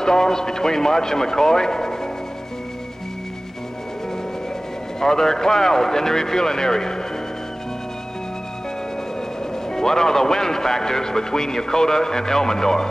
thunderstorms between March and McCoy? Are there clouds in the refueling area? What are the wind factors between Yokota and Elmendorf?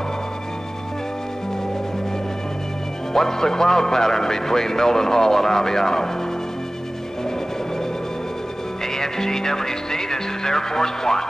What's the cloud pattern between Mildenhall and Aviano? AFGWC, this is Air Force One.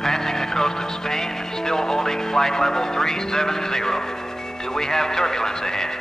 Passing the coast of Spain and still holding flight level 370. Do we have turbulence ahead?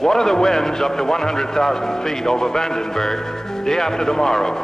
What are the winds up to 100,000 feet over Vandenberg day after tomorrow?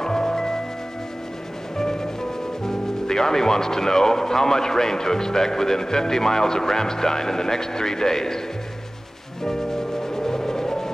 The Army wants to know how much rain to expect within 50 miles of Ramstein in the next three days.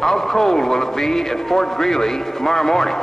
How cold will it be at Fort Greely tomorrow morning?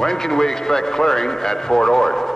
When can we expect clearing at Fort Ord?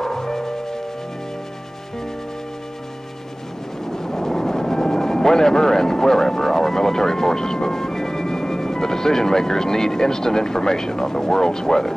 Whenever and wherever our military forces move, the decision makers need instant information on the world's weather.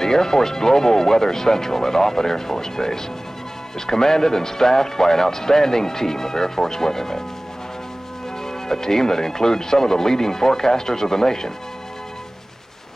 The Air Force Global Weather Central at Offutt Air Force Base is commanded and staffed by an outstanding team of Air Force weathermen a team that includes some of the leading forecasters of the nation.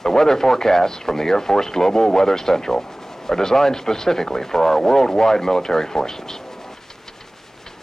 The weather forecasts from the Air Force Global Weather Central are designed specifically for our worldwide military forces.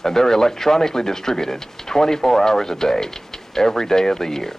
And they're electronically distributed 24 hours a day, every day of the year.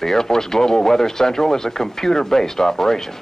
The Air Force Global Weather Central is a computer-based operation.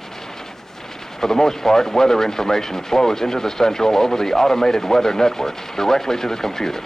For the most part, weather information flows into the Central over the automated weather network directly to the computer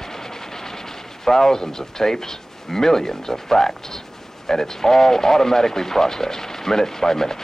thousands of tapes, millions of facts, and it's all automatically processed, minute by minute.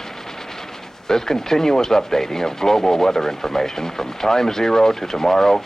This continuous updating of global weather information from time zero to tomorrow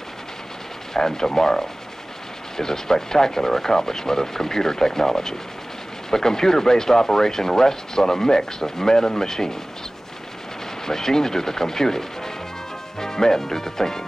and tomorrow is a spectacular accomplishment of computer technology. The computer-based operation rests on a mix of men and machines. Machines do the computing. Men do the thinking.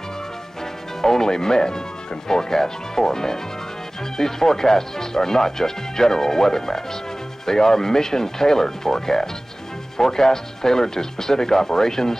Only men can forecast for men. These forecasts are not just general weather maps. They are mission-tailored forecasts. Forecasts tailored to specific operations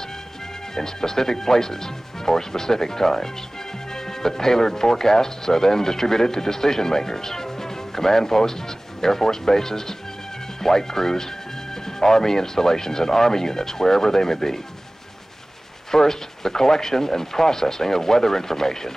in specific places for specific times. The tailored forecasts are then distributed to decision makers, command posts, Air Force bases, flight crews, Army installations, and Army units, wherever they may be. First, the collection and processing of weather information.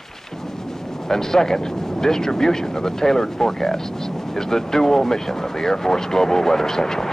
And second, distribution of the tailored forecasts is the dual mission of the Air Force Global Weather Central.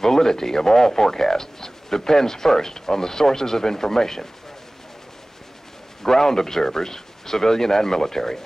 Validity of all forecasts depends first on the sources of information. Ground observers, civilian and military,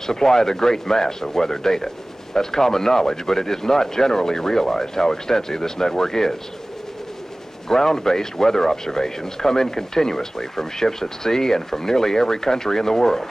supply the great mass of weather data. That's common knowledge, but it is not generally realized how extensive this network is. Ground-based weather observations come in continuously from ships at sea and from nearly every country in the world.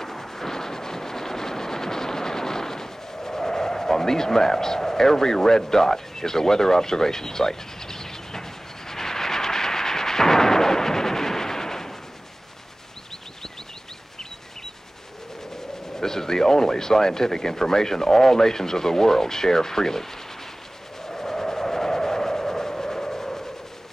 On these maps, every red dot is a weather observation site. This is the only scientific information all nations of the world share freely.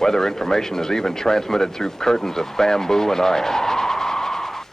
Weather information is even transmitted through curtains of bamboo and iron.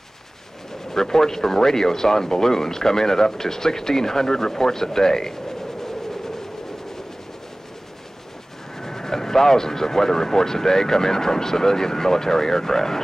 Reports from radiosonde balloons come in at up to 1,600 reports a day. And thousands of weather reports a day come in from civilian and military aircraft.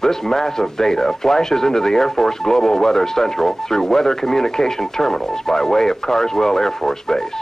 This mass of data flashes into the Air Force Global Weather Central through weather communication terminals by way of Carswell Air Force Base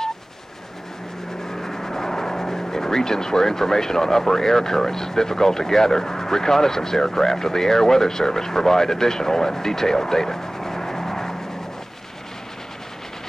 regions where information on upper air currents is difficult to gather, reconnaissance aircraft of the Air Weather Service provide additional and detailed data.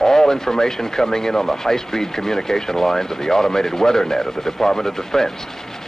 all information coming in on the high-speed communication lines of the automated weather net of the Department of Defense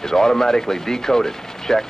is automatically decoded, checked,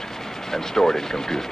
and stored in computers.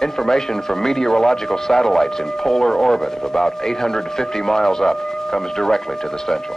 Information from meteorological satellites in polar orbit of about 850 miles up comes directly to the Central.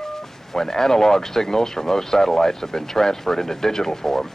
When analog signals from those satellites have been transferred into digital form,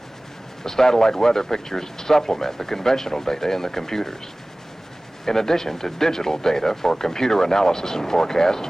the satellite weather pictures supplement the conventional data in the computers. In addition to digital data for computer analysis and forecast,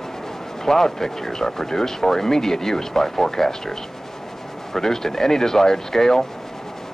cloud pictures are produced for immediate use by forecasters. Produced in any desired scale,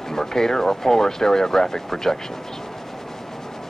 in Mercator or polar stereographic projections.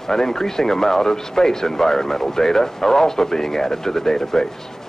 An increasing amount of space environmental data are also being added to the database.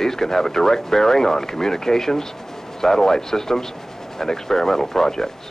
These can have a direct bearing on communications, satellite systems, and experimental projects.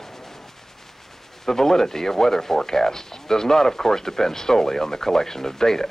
The validity of weather forecasts does not, of course, depend solely on the collection of data.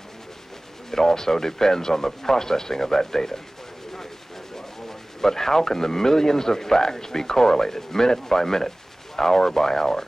It also depends on the processing of that data. But how can the millions of facts be correlated minute by minute, hour by hour?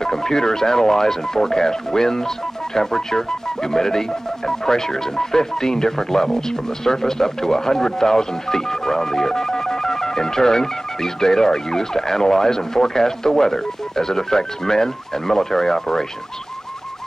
The computers analyze and forecast winds, temperature, humidity, and pressures in 15 different levels from the surface up to 100,000 feet around the Earth. In turn, these data are used to analyze and forecast the weather as it affects men and military operations.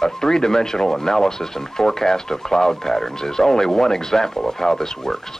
A three-dimensional analysis and forecast of cloud patterns is only one example of how this works.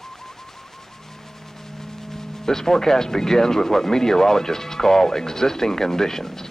This forecast begins with what meteorologists call existing conditions.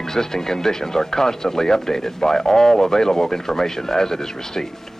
Existing conditions are constantly updated by all available information as it is received.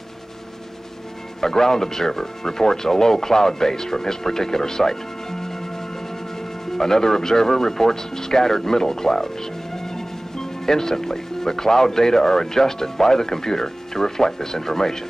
A ground observer reports a low cloud base from his particular site. Another observer reports scattered middle clouds. Instantly, the cloud data are adjusted by the computer to reflect this information.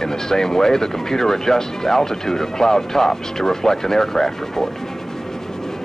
In the same way, the computer adjusts altitude of cloud tops to reflect an aircraft report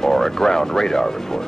or a ground radar report.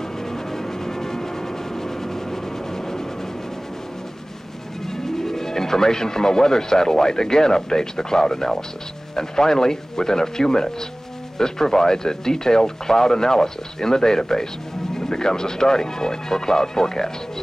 Information from a weather satellite again updates the cloud analysis. And finally, within a few minutes, this provides a detailed cloud analysis in the database that becomes a starting point for cloud forecasts.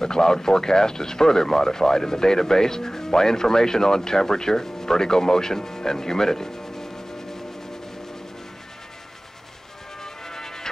The cloud forecast is further modified in the database by information on temperature, vertical motion, and humidity.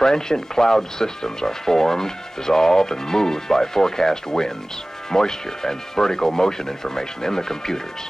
Transient cloud systems are formed, dissolved, and moved by forecast winds, moisture, and vertical motion information in the computers.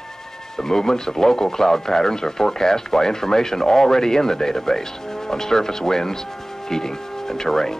The movements of local cloud patterns are forecast by information already in the database on surface winds, heating, and terrain.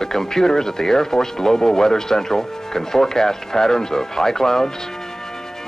The computers at the Air Force Global Weather Central can forecast patterns of high clouds,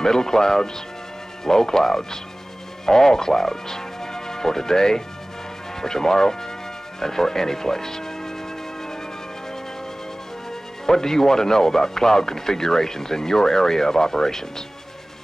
middle clouds, low clouds, all clouds, for today, for tomorrow, and for any place. What do you want to know about cloud configurations in your area of operations?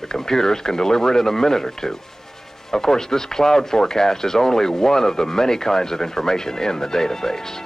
The computers can deliver it in a minute or two. Of course, this cloud forecast is only one of the many kinds of information in the database.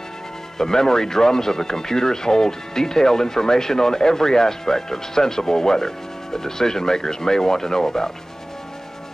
The memory drums of the computers hold detailed information on every aspect of sensible weather that decision makers may want to know about.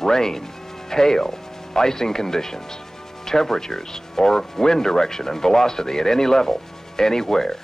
Rain, hail, icing conditions, temperatures, or wind direction and velocity at any level, anywhere.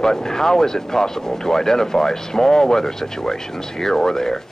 But how is it possible to identify small weather situations here or there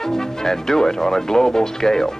and do it on a global scale?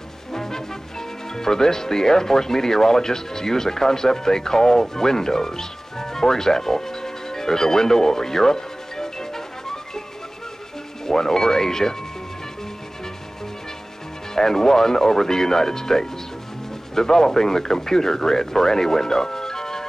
For this, the Air Force meteorologists use a concept they call windows. For example, there's a window over Europe, one over Asia, and one over the United States. Developing the computer grid for any window,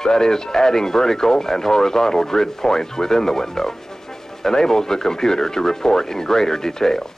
that is, adding vertical and horizontal grid points within the window, enables the computer to report in greater detail.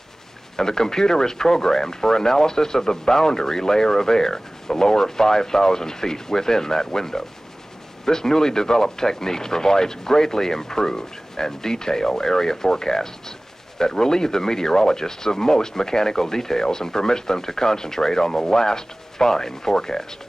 And the computer is programmed for analysis of the boundary layer of air, the lower 5,000 feet within that window. This newly developed technique provides greatly improved and detailed area forecasts that relieve the meteorologists of most mechanical details and permits them to concentrate on the last fine forecast.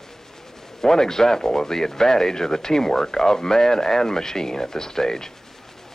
One example of the advantage of the teamwork of man and machine at this stage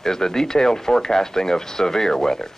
is the detailed forecasting of severe weather.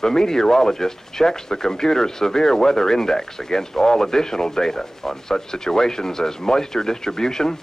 The meteorologist checks the computer's severe weather index against all additional data on such situations as moisture distribution,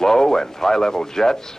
low and high level jets,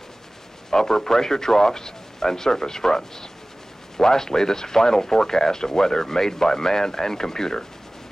upper pressure troughs, and surface fronts. Lastly, this final forecast of weather made by man and computer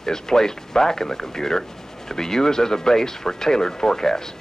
is placed back in the computer to be used as a base for tailored forecasts.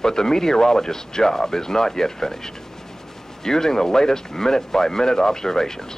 But the meteorologist's job is not yet finished. Using the latest minute-by-minute observations,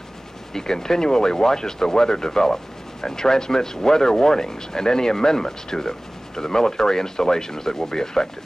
he continually watches the weather develop and transmits weather warnings and any amendments to them to the military installations that will be affected.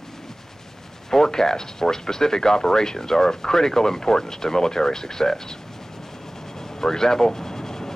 Forecasts for specific operations are of critical importance to military success. For example,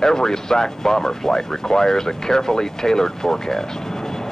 every SAC bomber flight requires a carefully tailored forecast.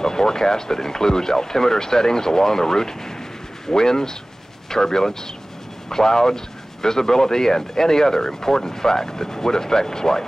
A forecast that includes altimeter settings along the route, winds, turbulence, clouds, visibility, and any other important fact that would affect flight.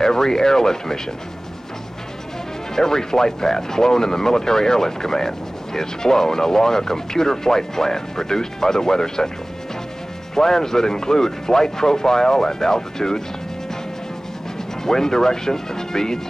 Every airlift mission, every flight path flown in the Military Airlift Command is flown along a computer flight plan produced by the Weather Central. Plans that include flight profile and altitudes, wind direction and speeds,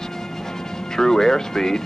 true airspeed,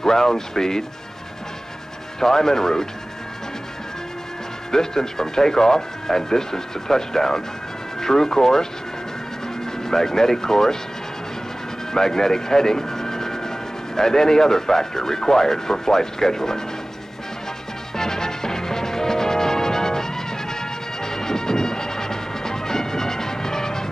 ground speed, time en route, distance from takeoff and distance to touchdown, true course, magnetic course, magnetic heading, and any other factor required for flight scheduling.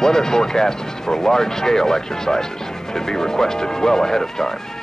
Weather forecasts for large-scale exercises should be requested well ahead of time.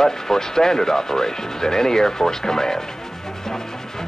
But for standard operations in any Air Force command,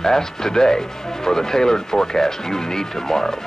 ask today for the tailored forecast you need tomorrow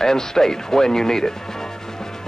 and state when you need it.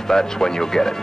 That's when you'll get it.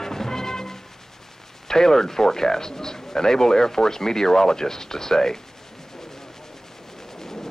Tailored forecasts enable Air Force meteorologists to say,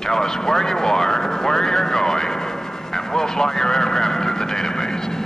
Tell us where you are, where you're going, and we'll fly your aircraft through the database.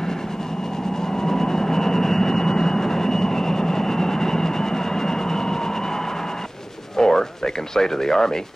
or they can say to the Army,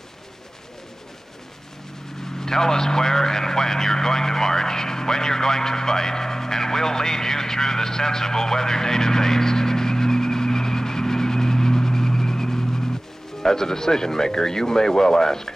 Tell us where and when you're going to march, when you're going to fight, and we'll lead you through the sensible weather database. As a decision maker, you may well ask,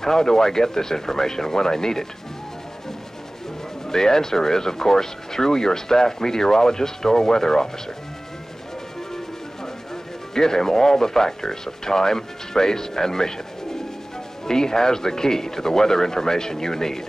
how do I get this information when I need it? The answer is, of course, through your staff meteorologist or weather officer. Give him all the factors of time, space, and mission. He has the key to the weather information you need,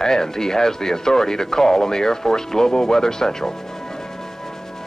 and he has the authority to call on the Air Force Global Weather Central.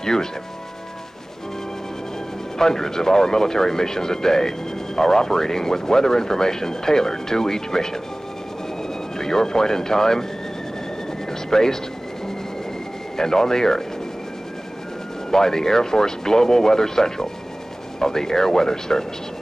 Use him. Hundreds of our military missions a day are operating with weather information tailored to each mission. To your point in time, in space, and on the Earth. By the Air Force Global Weather Central of the Air Weather Service.